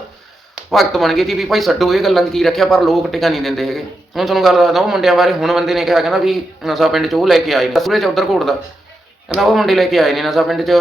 ਭਗਤ ਬਣ ਗਏ ਸੀ ਵੀ ਭਾਈ ਛੱਡੋ ਇਹ ਗੱਲਾਂ 'ਚ ਕੀ ਰੱਖਿਆ, ਪਰ ਲੋਕ ਟਿਕਾ ਨਹੀਂ ਦਿੰਦੇ ਹੈਗੇ। ਹੁਣ ਤੁਹਾਨੂੰ ਗੱਲ ਦੱਸਦਾ, ਉਹ ਮੁੰਡਿਆਂ ਬਾਰੇ ਹੁਣ ਬੰਦੇ ਨੇ ਕਿਹਾ, ਕਹਿੰਦਾ ਵੀ ਨਸ਼ਾ ਪਿੰਡ 'ਚ ਉਹ ਲੈ ਕੇ ਆਏ ਨੇ ਸੂਰੇ 'ਚ ਉਧਰ ਘੋੜਦਾ ਕਹਿੰਦਾ ਉਹ ਮੁੰਡੇ ਲੈ ਕੇ ਆਏ ਨੇ ਨਸ਼ਾ ਪਿੰਡ 'ਚ,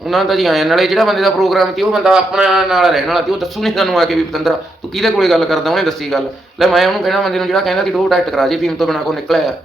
ਉਹਨਾਂ ਦਾ ਜੀ ਆਏ ਨਾਲੇ ਜਿਹੜਾ ਬੰਦੇ ਦਾ ਪ੍ਰੋਗਰਾਮ ਸੀ, ਉਹ ਬੰਦਾ ਆਪਣਾ ਨਾਲ ਰਹਿਣ ਵਾਲਾ ਸੀ, ਉਹ ਦੱਸੂ ਨਹੀਂ ਸਾਨੂੰ ਆ ਕੇ ਵੀ ਪਤੰਦਰਾ, ਤੂੰ ਕਿਹਦੇ ਕੋਲੇ ਗੱਲ ਕਰਦਾ, ਉਹਨੇ ਦੱਸੀ ਗੱਲ। ਲੈ ਮੈਂ ਉਹਨੂੰ ਕਹਿਣਾ, ਬੰਦੇ ਨੂੰ ਜਿਹੜਾ ਕਹਿੰਦਾ ਕਿ ਦੋ ਟੈਸਟ ਕਰਾ ਜੇ ਫੀਮ ਤੋਂ ਬਿਨਾ ਕੋ ਨਿਕਲਿਆ।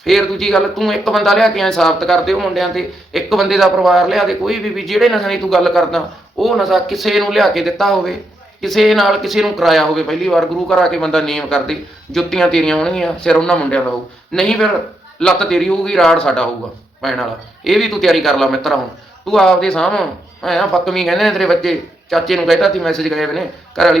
ਫੇਰ ਦੂਜੀ ਗੱਲ, ਤੂੰ ਇੱਕ ਬੰਦਾ ਲਿਆ ਕੇ ਐ ਸਾਬਤ ਕਰ ਦਿਓ ਮੁੰਡਿਆਂ ਤੇ, ਇੱਕ ਬੰਦੇ ਦਾ ਪਰਿਵਾਰ ਲਿਆ ਦੇ, ਕੋਈ ਵੀ ਜਿਹੜੇ ਨਸ਼ਾ ਦੀ ਤੂੰ ਗੱਲ ਕਰਦਾ, ਉਹ ਨਸ਼ਾ ਕਿਸੇ ਨੂੰ ਲਿਆ ਕੇ ਦਿੱਤਾ ਹੋਵੇ, ਕਿਸੇ ਨਾਲ ਕਿਸੇ ਨੂੰ ਕਰਾਇਆ ਹੋਵੇ, ਪਹਿਲੀ ਵਾਰ ਗੁਰੂ ਘਰ ਆ ਕੇ ਬੰਦਾ ਨੇਮ ਕਰਦੇ ਜੁੱਤੀਆਂ ਤੇਰੀਆਂ ਹੋਣਗੀਆਂ, ਸਿਰ ਉਹਨਾਂ ਮੁੰਡਿਆਂ ਦਾ ਹੋਊ, ਨਹੀਂ ਫਿਰ ਲੱਤ ਤੇਰੀ ਹੋਊਗੀ, ਰਾੜ ਸਾਡਾ ਹੋਊਗਾ ਪੈਣ ਵਾਲਾ, ਇਹ ਵੀ ਤੂੰ ਤਿਆਰੀ ਕਰ ਲੈ ਮਿੱਤਰਾ ਹੁਣ, ਤੂੰ ਆਪਦੇ ਸਾਹਮਣੇ, ਐਂ ਆ ਫੱਕਮੀ ਕਹਿੰਦੇ ਨੇ ਤੇਰੇ ਬੱਚੇ, ਚਾਚੇ ਨੂੰ ਕਹਿਤਾ ਤੀ ਮੈਸੇਜ ਗਏ ਵੇ ਨੇ, ਘਰ ਵਾਲੀ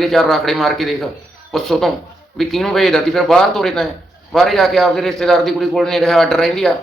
ਦੇ ਚਾਰ ਰਾਖੜੇ ਮਾਰ ਕੇ ਦੇਖ, ਪੁੱਛੋ ਤੋਂ, ਵੀ ਕਿਹਨੂੰ ਭੇਜਦਾ ਤੀ ਫਿਰ ਬਾਹਰ ਤੋਰੇ ਤਾਂ ਬਾਹਰੇ ਜਾ ਕੇ ਆਪਦੇ ਰਿਸ਼ਤੇਦਾਰ ਦੀ ਕੁੜੀ ਕੋਲ ਨਹੀਂ ਰਿਹਾ ਆਰਡਰ ਰਹਿੰਦੀ ਆ।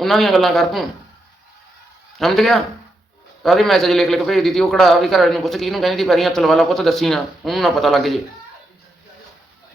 ਉਹਨਾਂ ਦੀਆਂ ਗੱਲਾਂ ਕਰ ਤੂੰ। ਸਮਝ ਗਿਆ? ਕਾਹਦੇ ਮੈਸੇਜ ਲਿਖ ਲਿਖ ਭੇਜਦੀ ਤੀ ਉਹ ਕਢਾ ਵੀ ਘਰ ਵਾਲੇ ਨੂੰ ਪੁੱਛ, ਕਿਹਨੂੰ ਕਹਿੰਦੀ ਪੈਰੀਆਂ ਪੈਰੀਂ ਹੱਥ ਲਵਾ ਲਾ ਪੁੱਤ, ਦੱਸੀ ਨਾ, ਉਹਨੂੰ ਨਾ ਪਤਾ ਲੱਗ ਜੇ।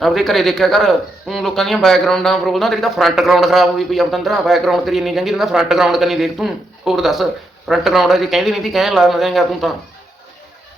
ਆਪਦੇ ਘਰੇ ਦੇਖਿਆ ਕਰ, ਤੂੰ ਲੋਕਾਂ ਦੀਆਂ ਬੈਕਗ੍ਰਾਉਂਡਾਂ ਪਰ ਬੋਲਦਾ ਤੇਰੀ ਤਾਂ ਫਰੰਟ ਗਰਾਊਂਡ ਖਰਾਬ ਹੋਈ ਪਈ ਆਪਤੰਦਰਾ ਬੈਕਗ੍ਰਾਉਂਡ ਤੇਰੀ ਇੰਨੀ ਚੰਗੀ ਰਹਿੰਦਾ ਫਰੰਟ ਗਰਾਊਂਡ ਕੰਨੀ ਦੇਖ ਤੂੰ। ਹੋਰ ਦੱਸ ਫਰੰਟ ਗਰਾਊਂਡ ਅਜੇ ਕਹਿੰਦੀ ਨਹੀਂ ਤੀ ਕਹਿਣ ਲਾ ਦੇਂਗਾ ਤੂੰ ਤਾਂ।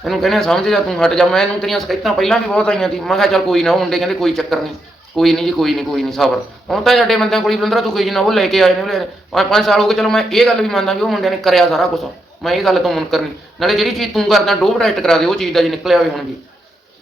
ਇਹਨੂੰ ਕਹਿੰਦੇ ਸਮਝ ਜਾ ਤੂੰ, ਹਟ ਜਾ। ਮੈਂ ਇਹਨੂੰ ਤੇਰੀਆਂ ਸ਼ਿਕਾਇਤਾਂ ਪਹਿਲਾਂ ਵੀ ਬਹੁਤ ਆਈਆਂ ਸੀ। ਮੈਂ ਕਿਹਾ ਚੱਲ ਕੋਈ ਨਾ, ਉਹ ਮੁੰਡੇ ਕਹਿੰਦੇ ਕੋਈ ਚੱਕਰ ਨਹੀਂ। ਕੋਈ ਨਹੀਂ ਜੀ, ਕੋਈ ਨਹੀਂ ਕੋਈ ਨਹੀਂ ਸਬਰ। ਹੁਣ ਤਾਂ ਸਾਡੇ ਬੰਦਿਆਂ ਕੋਲ ਹੀ ਤੂੰ ਕੋਈ ਜਿੰਨਾ ਉਹ ਲੈ ਕੇ ਆਏ ਨੇ ਲੈ ਆਏ। ਪੰਜ ਸਾਲ ਹੋ ਗਏ, ਚਲੋ ਮੈਂ ਇਹ ਗੱਲ ਵੀ ਮੰਨਦਾ ਵੀ ਉਹ ਮੁੰਡਿਆਂ ਨੇ ਕਰਿਆ ਸਾਰਾ ਕੁਝ ਮੈਂ ਇਹ ਗੱਲ ਤੋਂ ਮੁਨਕਰ ਨਹੀਂ। ਨਾਲੇ ਜਿਹੜੀ ਚੀਜ਼ ਤੂੰ ਕਰਦਾ ਡੋਪ ਡਾਇਟ ਕਰਾ ਦੇ, ਉਹ ਚੀਜ਼ ਦਾ ਜੇ ਨਿਕਲਿਆ ਹੋਵੇ ਹੁਣ ਵੀ।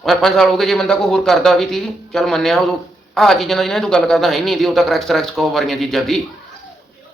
ਪੰਜ ਪੰਜ ਸਾਲ ਹੋ ਗਏ, ਜੇ ਬੰਦਾ ਕੋਈ ਹੋਰ ਕਰਦਾ ਵੀ ਤੀ, ਚੱਲ ਮੰਨਿਆ ਉਹ ਆਹ ਚੀਜ਼ਾਂ ਦਾ ਜਿਹਨਾਂ ਤੂੰ ਗੱਲ ਕਰਦਾ ਹੈ ਨਹੀਂ ਦੀ ਉਹ ਤਾਂ ਕਰੈਕਸ ਕਰੈਕਸ ਕੋ ਵਾਰੀਆਂ ਚੀਜ਼ਾਂ ਦੀ।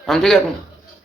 ਸਮਝ ਗਿਆ ਤੂੰ?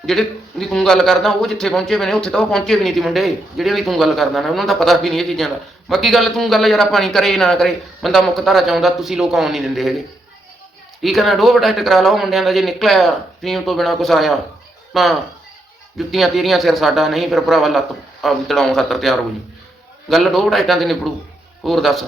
ਜਿਹੜੇ ਦੀ ਤੂੰ ਗੱਲ ਕਰਦਾ, ਉਹ ਜਿੱਥੇ ਪਹੁੰਚੇ ਹੋਏ ਨੇ, ਉੱਥੇ ਤਾਂ ਉਹ ਪਹੁੰਚੇ ਵੀ ਨਹੀਂ ਤੀ ਮੁੰਡੇ। ਜਿਹੜੇ ਵੀ ਤੂੰ ਗੱਲ ਕਰਦਾ ਨਾ, ਉਹਨਾਂ ਦਾ ਪਤਾ ਵੀ ਨਹੀਂ ਇਹ ਚੀਜ਼ਾਂ ਦਾ। ਬਾਕੀ ਗੱਲ ਤੂੰ ਗੱਲ ਯਾਰ ਪਾਣੀ ਕਰੇ, ਨਾ ਕਰੇ। ਬੰਦਾ ਮੁੱਖ ਧਾਰਾ ਚਾਹੁੰਦਾ ਤੁਸੀਂ ਲੋਕ ਆਉਣ ਨਹੀਂ ਦਿੰਦੇ ਹੈਗੇ। ਠੀਕ ਕਹਿੰਦਾ ਨਾ? ਡੋਬ ਟੈਸਟ ਕਰਾ ਲਓ ਮੁੰਡਿਆਂ ਦਾ, ਜੇ ਨਿਕਲਿਆ ਫੀਮ ਤੋਂ ਬਿਨਾ ਕੁਛ ਆਇਆ, ਤਾਂ ਜੁੱਤੀਆਂ ਤੇਰੀਆਂ ਸਿਰ ਸਾਡਾ, ਨਹੀਂ ਫਿਰ ਭਰਾਵਾ ਲੱਤ ਆਪਦੀ ਤੜਾਉਣ ਖਾਤਰ ਤਿਆਰ ਹੋ ਜੀ। ਗੱਲ ਡੋਬ ਟੈਸਟਾਂ ਤੇ ਨਿਬੜੂ। ਹੋਰ ਦੱਸ,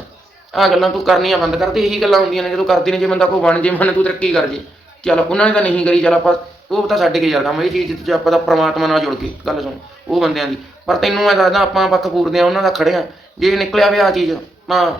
ਆਹ ਗੱਲਾਂ ਤੂੰ ਕਰਨੀਆਂ ਬੰਦ ਕਰ ਦੇ ਇਹੀ ਗੱਲਾਂ ਹੁੰਦੀਆਂ ਨੇ, ਜਦੋਂ ਕਰਦੀ ਨੇ, ਜੇ ਬੰਦਾ ਕੋਈ ਬਣ ਜੇ, ਮਨ ਤੂੰ ਤਰੱਕੀ ਕਰ ਜੇ। ਚੱਲ, ਉਹਨਾਂ ਨੇ ਤਾਂ ਨਹੀਂ ਕਰੀ, ਚੱਲ ਆਪਾਂ ਉਹ ਤਾਂ ਛੱਡ ਕੇ ਯਾਰ ਕੰਮ, ਇਹ ਚੀਜ਼ ਜਿੱਥੇ ਆਪਾਂ ਤਾਂ ਪ੍ਰਮਾਤਮਾ ਨਾਲ ਜੁੜ ਕੇ, ਗੱਲ ਸੁਣ, ਉਹ ਬੰਦਿਆਂ ਦੀ। ਪਰ ਤੈਨੂੰ ਮੈਂ ਦੱਸਦਾ, ਆਪਾਂ ਪੱਖ ਪੂਰਦੇ ਆ ਉਹਨਾਂ ਦਾ ਖੜੇ ਆ ਜੇ ਨਿਕਲਿਆ ਵੀ ਆ ਚੀਜ਼, ਤਾਂ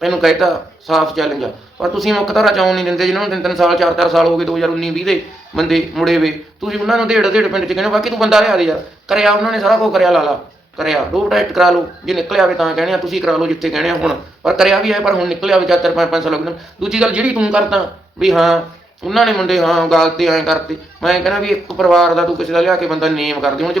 ਤੈਨੂੰ ਕਹਿਤਾ ਸਾਫ਼ ਚੈਲੰਜ ਆ। ਪਰ ਤੁਸੀਂ ਮੁੱਖ ਧਾਰਾ ਚਾਉਣ ਨਹੀਂ ਦਿੰਦੇ, ਜਿਨ੍ਹਾਂ ਨੂੰ ਤਿੰਨ ਤਿੰਨ ਸਾਲ ਚਾਰ ਚਾਰ ਸਾਲ ਹੋ ਗਏ 2019 20 ਦੇ ਬੰਦੇ ਮੁੜੇ ਵੇ, ਤੁਸੀਂ ਉਹਨਾਂ ਨੂੰ ਢੇੜ ਢੇੜ ਪਿੰਡ ਚ ਕਹਿੰਦੇ ਬਾਕੀ ਤੂੰ ਬੰਦਾ ਲਿਆ ਦੇ ਯਾਰ। ਕਰਿਆ, ਉਹਨਾਂ ਨੇ ਸਾਰਾ ਕੁਝ ਕਰਿਆ ਲਾਲਾ ਕਰਿਆ ਡੋਪ ਟਾਈਟ ਕਰਾ ਲਓ, ਜੇ ਨਿਕਲਿਆ ਵੇ ਤਾਂ ਕਹਿਣੇ ਆ, ਤੁਸੀਂ ਕਰਾ ਲਓ ਜਿੱਥੇ ਕਹਿਣੇ ਆ ਹੁਣ। ਪਰ ਕਰਿਆ ਵੀ ਹੈ, ਪਰ ਹੁਣ ਨਿਕਲਿਆ ਵੇ ਚਾਰ ਚਾਰ ਪੰਜ ਪੰਜ ਸਾਲ ਹੋ ਗਏ। ਦੂਜੀ ਗੱਲ ਜਿਹੜੀ ਤੂੰ ਕਰਦਾ, ਵੀ ਹਾਂ ਉਹਨਾਂ ਨੇ ਮੁੰਡੇ, ਹਾਂ ਗੱਲ ਤੇ ਐਂ ਕਰਤੇ। ਮੈਂ ਕਹਿੰਦਾ ਵੀ ਇੱਕ ਪਰਿਵਾਰ ਦਾ ਤੂੰ ਕਿਸੇ ਦਾ ਲਿਆ ਕੇ ਬੰਦਾ ਨੇਮ ਕਰਦੀ ਹੁਣ ਜੇ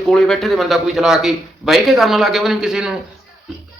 ਕੋਲੇ ਬੈਠੇ ਦੇ ਬੰਦਾ ਕੋਈ ਚਲਾ ਕੇ ਬਹਿ ਕੇ ਕਰਨ ਲੱਗ ਗਿਆ, ਉਹਨੇ ਕਿਸੇ ਨੂੰ,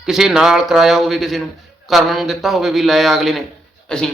ਕਿਸੇ ਨਾਲ ਕਰਾਇਆ ਹੋਵੇ, ਕਿਸੇ ਨੂੰ ਕਰਨ ਨੂੰ ਦਿੱਤਾ ਹੋਵੇ ਵੀ ਲੈ ਅਗਲੇ ਨੇ। ਅਸੀਂ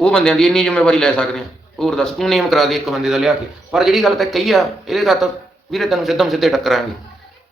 ਉਹ ਬੰਦਿਆਂ ਦੀ ਇੰਨੀ ਜ਼ਿੰਮੇਵਾਰੀ ਲੈ ਸਕਦੇ ਹਾਂ। ਹੋਰ ਦੱਸ, ਤੂੰ ਨੇਮ ਕਰਾ ਦੇ ਇੱਕ ਬੰਦੇ ਦਾ ਲਿਆ ਕੇ। ਪਰ ਜਿਹੜੀ ਗੱਲ ਤਾਂ ਕਹੀ ਆ, ਇਹਦੇ ਘੱਟ ਵੀਰੇ ਤੈਨੂੰ ਸਿੱਧਮ ਸਿੱਧੇ ਟੱਕਰਾਂਗੇ।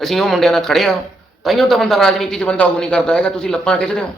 ਅਸੀਂ ਉਹ ਮੁੰਡਿਆਂ ਨਾਲ ਖੜੇ ਆ ਤਾਈਓ ਤਾਂ ਬੰਦਾ ਰਾਜਨੀਤੀ 'ਚ ਬੰਦਾ ਉਹ ਨਹੀਂ ਕਰਦਾ ਹੈਗਾ, ਤੁਸੀਂ ਲੱਪਾਂ ਖਿੱਚਦੇ ਹੋ।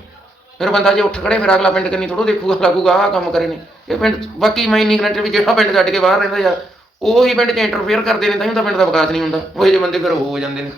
ਫਿਰ ਬੰਦਾ ਜੇ ਉੱਠ ਖੜੇ, ਫਿਰ ਅਗਲਾ ਪਿੰਡ ਕੰਨੀ ਥੋੜੋ ਦੇਖੂਗਾ, ਲੱਗੂਗਾ, ਆਹ ਕੰਮ ਕਰੇ ਨੇ। ਇਹ ਪਿੰਡ ਬਾਕੀ ਮੈਂ ਇੰਨੀ ਗਰੰਟੀ ਵੀ ਜਿਹੜਾ ਪਿੰਡ ਛੱਡ ਕੇ ਬਾਹਰ ਰਹਿੰਦਾ ਯਾਰ, ਉਹ ਹੀ ਪਿੰਡ 'ਚ ਇੰਟਰਫੇਅਰ ਕਰਦੇ ਨੇ, ਤਾਂ ਹੀ ਤਾਂ ਪਿੰਡ ਦਾ ਵਿਕਾਸ ਨਹੀਂ ਹੁੰਦਾ। ਉਹ ਜਿਹੇ ਬੰਦੇ ਫਿਰ ਹੋ ਜਾਂਦੇ ਨੇ।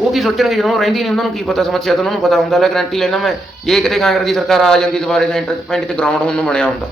ਉਹ ਕੀ ਸੋਚਣਗੇ ਜਦੋਂ ਰਹਿੰਦੀ ਨਹੀਂ ਉਹਨਾਂ ਨੂੰ ਕੀ ਪਤਾ, ਸਮੱਸਿਆ ਤਾਂ ਉਹਨਾਂ ਨੂੰ ਪਤਾ ਹੁੰਦਾ। ਲੈ ਗਰੰਟੀ ਲੈਣਾ ਮੈਂ, ਜੇ ਕਿਤੇ ਕਾਂਗਰਸ ਦੀ ਸਰਕਾਰ ਆ ਜਾਂਦੀ ਦੁਬਾਰੇ ਸੈਂਟਰ ਪਿੰਡ 'ਚ ਗਰਾਊਂਡ ਹੁਣ ਨੂੰ ਬਣਿਆ ਹੁੰਦਾ।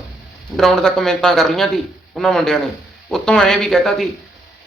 ਗਰਾਊਂਡ ਤੱਕ ਮਿਹਨਤਾਂ ਕਰ ਲਈਆਂ ਸੀ, ਉਹਨਾਂ ਮੁੰਡਿਆਂ ਨੇ। ਉਤੋਂ ਐਂ ਵੀ ਕਹਿਤਾ ਸੀ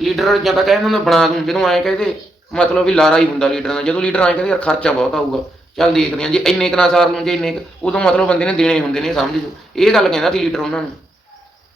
ਲੀਡਰ ਜਾਂ ਤਾਂ ਕਹਿੰਦੇ ਹੁੰਦਾ ਬਣਾ ਦੂੰ, ਜਦੋਂ ਐਂ ਕਹਿੰਦੇ, ਮਤਲਬ ਵੀ ਲਾਰਾ ਹੀ ਹੁੰਦਾ ਲੀਡਰ ਦਾ। ਜਦੋਂ ਲੀਡਰ ਐਂ ਕਹਿੰਦੇ, ਯਾਰ ਖਰਚਾ ਬਹੁਤ ਆਊਗਾ। ਚੱਲ ਦੇਖਦੇ ਹਾਂ ਜੇ ਇੰਨੇ ਕੁ ਨਾ ਸਾਰ ਨੂੰ ਜੇ ਇੰਨੇ ਕੁ, ਉਦੋਂ ਮਤਲਬ ਬੰਦੇ ਨੇ ਦੇਣੇ ਹੁੰਦੇ ਨੇ ਸਮਝ ਜੋ ਇਹ ਗੱਲ ਕਹਿੰਦਾ ਸੀ ਲੀਡਰ ਉਹਨਾਂ ਨੂੰ।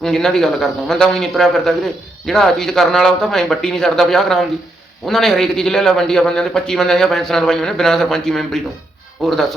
ਤੂੰ ਜਿੰਨਾਂ ਦੀ ਗੱਲ ਕਰਦਾ ਮੈਂ ਤਾਂ ਉਹੀ ਨਿਪਰਿਆ ਫਿਰਦਾ ਵੀਰੇ। ਜਿਹੜਾ ਆ ਚੀਜ਼ ਕਰਨ ਵਾਲਾ ਉਹ ਤਾਂ ਭਾਵੇਂ ਬੱਟੀ ਨਹੀਂ ਛੱਡਦਾ 50 ਗ੍ਰਾਮ ਦੀ। ਉਹਨਾਂ ਨੇ ਹਰੇਕ ਚੀਜ਼ ਲੈ ਲਾ ਵੰਡੀਆਂ ਬੰਦਿਆਂ ਦੇ 25 ਬੰਦਿਆਂ ਦੀਆਂ ਪੈਨਸ਼ਨਾਂ ਲਵਾਈਆਂ ਨੇ ਬਿਨਾਂ ਸਰਪੰਚੀ ਮੈਂਬਰੀ ਤੋਂ। ਹੋਰ ਦੱਸ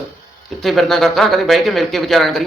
ਕਿੱਥੇ ਫਿਰਦਾ ਕਾਕਾ? ਕਦੇ ਬਹਿ ਕੇ ਮਿਲ ਕੇ ਵਿਚਾਰਾਂ ਕਰੀ।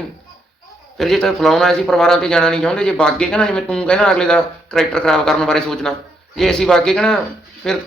ਫਿਰ ਜੇ ਤੇ ਫਲਾਉਣਾ ਅਸੀਂ ਪਰਿਵਾਰਾਂ ਤੇ ਜਾਣਾ ਨਹੀਂ ਚਾਹੁੰਦੇ ਜੇ ਬਾਗੇ ਕਹਿੰਦਾ ਜਿਵੇਂ ਤੂੰ ਕਹਿੰਦਾ ਅਗਲੇ ਦਾ ਕਰੈਕਟਰ ਖਰਾਬ ਕਰਨ ਬਾਰੇ ਸੋਚਣਾ। ਜੇ ਅਸੀਂ ਬਾਗੇ ਕਹਿੰਦਾ ਫਿਰ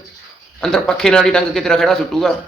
ਅੰਦਰ ਪੱਖੇ ਨਾਲ ਹੀ ਡੰਗ ਕੇ ਤੇਰਾ ਖੜਾ ਸੁੱਟੂਗਾ।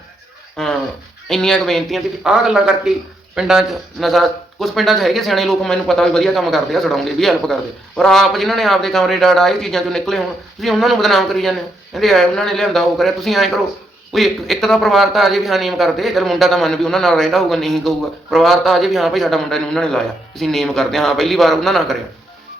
ਹਾਂ। ਇੰਨੀਆਂ ਕੁ ਬੇਨਤੀਆਂ ਤੇ ਆਹ ਗੱਲਾਂ ਕਰਕੇ ਪਿੰਡਾਂ 'ਚ ਨਸ਼ਾ ਕੁਝ ਪਿੰਡਾਂ 'ਚ ਹੈਗੇ ਸਿਆਣੇ ਲੋਕ, ਮੈਨੂੰ ਪਤਾ ਵੀ ਵਧੀਆ ਕੰਮ ਕਰਦੇ ਆ ਛਡਾਉਂਦੇ ਵੀ ਹੈਲਪ ਕਰਦੇ। ਪਰ ਆਪ ਜਿਨ੍ਹਾਂ ਨੇ ਆਪਦੇ ਕਮਰੇ ਡਾੜਾ ਇਹ ਚੀਜ਼ਾਂ 'ਚੋਂ ਨਿਕਲੇ ਹੋਣ, ਤੁਸੀਂ ਉਹਨਾਂ ਨੂੰ ਬਦਨਾਮ ਕਰੀ ਜਾਂਦੇ ਹੋ। ਕਹਿੰਦੇ ਐ ਉਹਨਾਂ ਨੇ ਲਿਆਂਦਾ, ਉਹ ਕਰਿਆ, ਤੁਸੀਂ ਐਂ ਕਰੋ। ਕੋਈ ਇੱਕ ਇੱਕ ਦਾ ਪਰਿਵਾਰ ਤਾਂ ਅਜੇ ਵੀ ਹਾਂ ਨੇਮ ਕਰਦੇ, ਚਲ ਮੁੰਡਾ ਤਾਂ ਮੰਨ ਵੀ ਉਹਨਾਂ ਨਾਲ ਰਹਿੰਦਾ ਹੋਊਗਾ, ਨਹੀਂ ਕਹੂਗਾ। ਪਰਿਵਾਰ ਤਾਂ ਅਜੇ ਵੀ ਹਾਂ ਭਾਈ ਸਾਡਾ ਮੁੰਡਾ ਨੂੰ ਉਹਨਾਂ ਨੇ ਲਾਇਆ। ਅਸੀਂ ਨੇਮ ਕਰਦੇ ਹਾਂ ਹਾਂ, ਪਹਿਲੀ ਵਾਰ ਉਹਨਾਂ ਨਾਲ ਕਰਿਆ।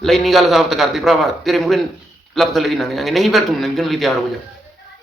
ਲੈ ਇੰਨੀ ਗੱਲ ਸਾਬਤ ਕਰਦੀ ਭਰਾਵਾ, ਤੇਰੇ ਮੂਹਰੇ ਲੱਤ ਥੱਲੇ ਦੀ ਲੰਘ ਜਾਾਂਗੇ, ਨਹੀਂ ਫਿਰ ਤੂੰ ਲੰਘਣ ਲਈ ਤਿਆਰ ਹੋ ਜਾ।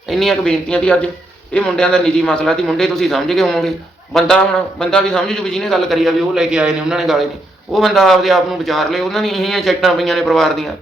ਇੰਨੀਆਂ ਕੁ ਬੇਨਤੀਆਂ ਦੀ ਅੱਜ। ਇਹ ਮੁੰਡਿਆਂ ਦਾ ਨਿੱਜੀ ਮਸਲਾ ਸੀ, ਮੁੰਡੇ ਤੁਸੀਂ ਸਮਝ ਗਏ ਹੋਵੋਗੇ। ਬੰਦਾ ਹੁਣ, ਬੰਦਾ ਵੀ ਸਮਝ ਜੂ ਵੀ ਜਿਹਨੇ ਗੱਲ ਕਰੀ ਆ ਵੀ ਉਹ ਲੈ ਕੇ ਆਏ ਨੇ, ਉਹਨਾਂ ਨੇ ਗਾਲੇ ਨੇ। ਉਹ ਬੰਦਾ ਆਪਦੇ ਆਪ ਨੂੰ ਵਿਚਾਰ ਲੇ ਉਹਨਾਂ ਦੀਆਂ ਇਹੀਆਂ ਚੈਟਾਂ ਪਈਆਂ ਨੇ ਪਰਿਵਾਰ ਦੀਆਂ।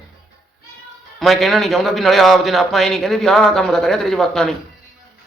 ਮੈਂ ਕਹਿਣਾ ਨਹੀਂ ਚਾਹੁੰਦਾ ਵੀ ਨਾਲੇ ਆਪ ਦੇ ਨਾਲ, ਆਪਾਂ ਇਹ ਨਹੀਂ ਕਹਿੰਦੇ ਵੀ ਆਹ ਕੰਮ ਤਾਂ ਕਰਿਆ ਤੇਰੇ ਜਵਾਕਾਂ ਨੇ।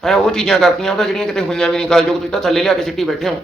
ਐ ਉਹ ਚੀਜ਼ਾਂ ਕਰਤੀਆਂ, ਉਹਦਾ ਜਿਹੜੀਆਂ ਕਿਤੇ ਹੋਈਆਂ ਵੀ ਨਹੀਂ ਕਾਲਜੋਗ ਤੁਸੀਂ ਤਾਂ ਥੱਲੇ ਲਿਆ ਕੇ ਸਿੱਟੀ ਬੈਠੇ ਹੋ।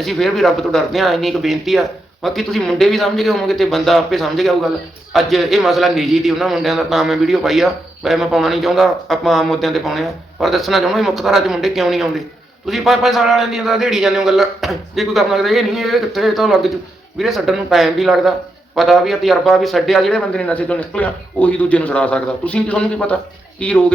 ਅਸੀਂ ਫੇਰ ਵੀ ਰੱਬ ਤੋਂ ਡਰਦੇ ਹਾਂ, ਇੰਨੀ ਇੱਕ ਬੇਨਤੀ ਆ। ਬਾਕੀ ਤੁਸੀਂ ਮੁੰਡੇ ਵੀ ਸਮਝ ਗਏ ਹੋਵੋਗੇ ਤੇ ਬੰਦਾ ਆਪੇ ਸਮਝ ਗਿਆ ਉਹ ਗੱਲ। ਅੱਜ ਇਹ ਮਸਲਾ ਨਿੱਜੀ ਦੀ ਉਹਨਾਂ ਮੁੰਡਿਆਂ ਦਾ, ਤਾਂ ਮੈਂ ਵੀਡੀਓ ਪਾਈ ਆ। ਵੈਸੇ ਮੈਂ ਪਾਉਣਾ ਨਹੀਂ ਚਾਹੁੰਦਾ, ਆਪਾਂ ਆਮ ਮੁੱਦਿਆਂ ਤੇ ਪਾਉਣੇ ਆ। ਪਰ ਦੱਸਣਾ ਚਾਹੁੰਦਾ ਵੀ ਮੁੱਖ ਧਾਰਾ 'ਚ ਮੁੰਡੇ ਕਿਉਂ ਨਹੀਂ ਆਉਂਦੇ? ਤੁਸੀਂ ਪੰਜ ਪੰਜ ਸਾਲ ਵਾਲਿਆਂ ਦੀਆਂ ਤਾਂ ਢੇੜੀ ਜਾਂਦੇ ਹੋ ਗੱਲਾਂ। ਜੇ ਕੋਈ ਕਰਨ ਲੱਗਦਾ ਇਹ ਨਹੀਂ, ਇਹ ਕਿੱਥੇ, ਇਹ ਤਾਂ ਲੱਗ ਜੂ ਵੀਰੇ ਛੱਡਣ ਨੂੰ ਟਾਈਮ ਵੀ ਲੱਗਦਾ। ਪਤਾ ਵੀ ਆ, ਤਜਰਬਾ ਵੀ ਛੱਡਿਆ ਜਿਹੜੇ ਬੰਦੇ ਨੇ ਨਸ਼ੇ ਤੋਂ ਨਿਕਲਿਆ, ਉਹੀ ਦੂਜੇ ਨੂੰ ਛੁਡਾ ਸਕਦਾ। ਤੁਸੀਂ, ਤੁਹਾਨੂੰ ਕੀ ਪਤਾ ਕੀ ਰੋਗ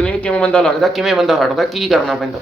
ਨੇ, ਕਿਵੇਂ ਬੰਦਾ ਲੱਗਦਾ, ਕਿਵੇਂ ਬੰਦਾ ਹਟਦਾ, ਕੀ ਕਰਨਾ ਪੈਂਦਾ।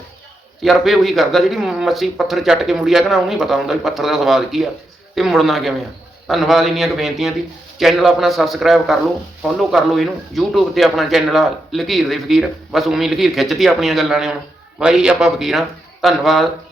ਤਜਰਬੇ ਉਹੀ ਕਰਦਾ, ਜਿਹੜੀ ਮੱਛੀ ਪੱਥਰ ਚੱਟ ਕੇ ਮੁੜਿਆ ਕਿ ਨਾ, ਉਹਨੂੰ ਹੀ ਪਤਾ ਹੁੰਦਾ ਵੀ ਪੱਥਰ ਦਾ ਸਵਾਦ ਕੀ ਆ। ਤੇ ਮੁੜਨਾ ਕਿਵੇਂ ਆ? ਧੰਨਵਾਦ ਇੰਨੀਆਂ ਕੁ ਬੇਨਤੀਆਂ ਦੀ। ਚੈਨਲ ਆਪਣਾ ਸਬਸਕ੍ਰਾਈਬ ਕਰ ਲਓ ਫੋਲੋ ਕਰ ਲਓ ਇਹਨੂੰ। YouTube ਤੇ ਆਪਣਾ ਚੈਨਲ ਆ, ਲਕੀਰ ਦੇ ਫਕੀਰ। ਬਸ ਉਮੀ ਲਕੀਰ ਖਿੱਚਤੀ ਆਪਣੀਆਂ ਗੱਲਾਂ ਨੇ ਹੁਣ। ਬਾਈ ਆਪਾਂ ਫਕੀਰਾਂ, ਧੰਨਵਾਦ।